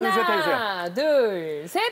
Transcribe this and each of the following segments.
하나, 둘, 셋.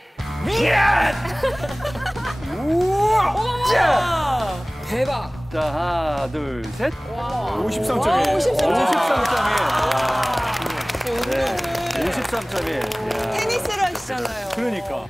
우와! 자! 대박. 자, 하나, 둘, 셋. 53점이에요. 53점이에요. 네, 53점이에요. 테니스를 하시잖아요. 그러니까.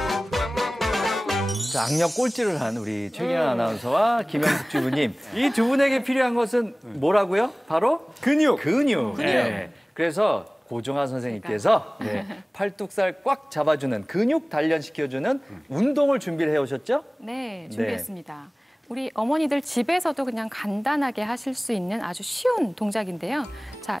자, 악력 꼴찌를 한 우리 최기현 아나운서와 김영숙 주부님. 이 두 분에게 필요한 것은 뭐라고요? 바로 근육. 근육. 네. 그래서 고종하 선생님께서 네, 팔뚝살 꽉 잡아주는 근육 단련시켜주는 운동을 준비를 해오셨죠? 네, 준비했습니다. 우리 어머니들 집에서도 그냥 간단하게 하실 수 있는 아주 쉬운 동작인데요. 자,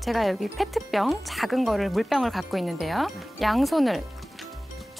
제가 여기 페트병 작은 거를 물병을 갖고 있는데요. 양손을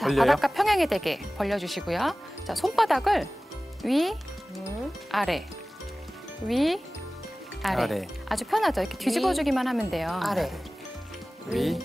자, 벌려요? 바닥과 평행이 되게 벌려주시고요. 자, 손바닥을 위, 아래, 위, 아래. 아래. 아주 편하죠. 이렇게 뒤집어주기만 하면 돼요. 아래. 위,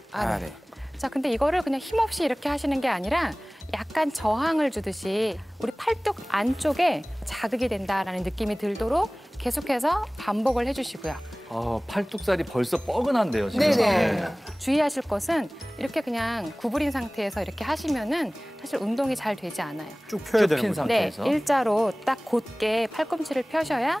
아래. 자, 근데 이거를 그냥 힘없이 이렇게 하시는 게 아니라 약간 저항을 주듯이 우리 팔뚝 안쪽에 자극이 된다라는 느낌이 들도록 계속해서 반복을 해주시고요. 아, 팔뚝살이 벌써 뻐근한데요, 지금. 네네. 주의하실 것은 이렇게 그냥 구부린 상태에서 이렇게 하시면은 사실 운동이 잘 되지 않아요. 쭉 펴야 쭉 되는 핀 거죠. 네, 상태에서. 일자로 딱 곧게 팔꿈치를 펴셔야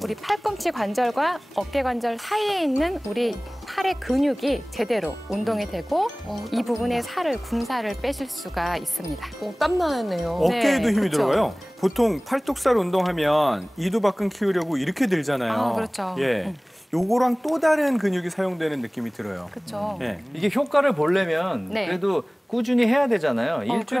우리 팔꿈치 관절과 어깨 관절 사이에 있는 우리 팔의 근육이 제대로 운동이 되고 어, 이 부분에 살을 군살을 빼실 수가 있습니다. 어, 땀 나네요. 어깨에도 네, 힘이 그쵸. 들어가요. 보통 팔뚝살 운동하면 이두박근 키우려고 이렇게 들잖아요. 아, 그렇죠. 예. 음. 요거랑 또 다른 근육이 사용되는 느낌이 들어요. 그렇죠. 예. 이게 효과를 보려면 네. 그래도 꾸준히 해야 되잖아요. 일주일에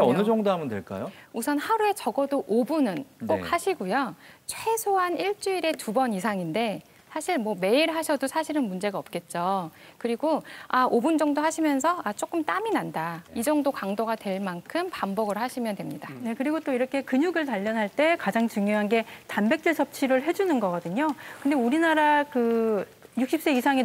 그럼요. 어느 정도 하면 될까요? 우선 하루에 적어도 5분은 꼭 네. 하시고요. 최소한 일주일에 두 번 이상인데 사실 뭐 매일 하셔도 사실은 문제가 없겠죠. 그리고 아 5분 정도 하시면서 아 조금 땀이 난다. 이 정도 강도가 될 만큼 반복을 하시면 됩니다. 네, 그리고 또 이렇게 근육을 단련할 때 가장 중요한 게 단백질 섭취를 해주는 거거든요. 근데 우리나라 그 60세 이상의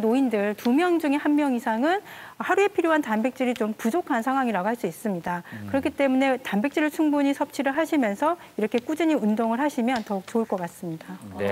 노인들 두 명 중에 한 명 이상은 하루에 필요한 단백질이 좀 부족한 상황이라고 할 수 있습니다. 그렇기 때문에 단백질을 충분히 섭취를 하시면서 이렇게 꾸준히 운동을 하시면 더욱 좋을 것 같습니다. 네.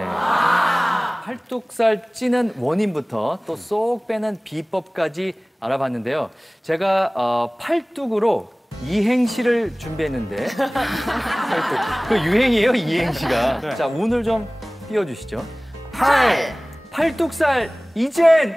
팔뚝살 찌는 원인부터 또 쏙 빼는 비법까지 알아봤는데요. 제가 어, 팔뚝으로 이행시를 준비했는데 팔뚝. 그 유행이에요, 이행시가. 네. 자, 오늘 좀 띄워주시죠. 팔. 팔뚝살 이젠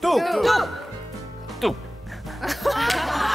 뚝! 뚝.